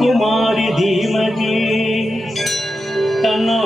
कुमारी धीमती तनो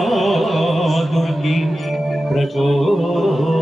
दुर्गी प्रचो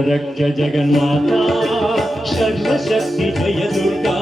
రక్ష జగన్మాత సర్వశక్తి జయ దుర్గా.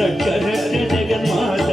రక్ష రక్ష జగన్మాత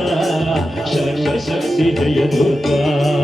సర్వశక్తి జయ దుర్గా.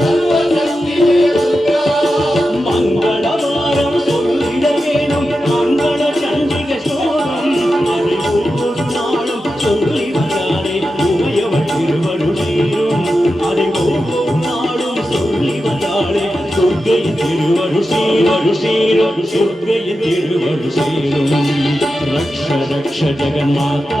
रक्ष रक्ष जगन्माता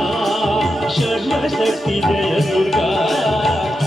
शर्मशक्ति जय दुर्गा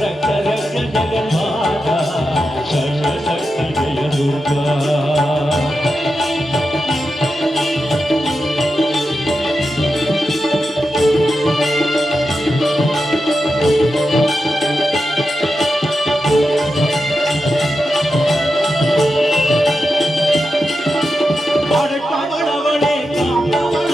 रक्ष रक्ष जगन्माता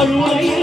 Arwah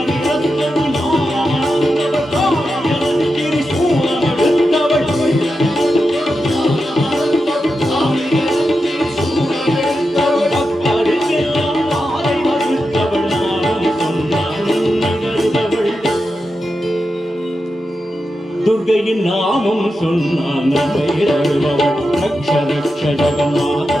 దుర్గயின் நாமம் சொன்னான் பெயர் அழுபவன் ரக்ஷ ரக்ஷ ஜகநாதா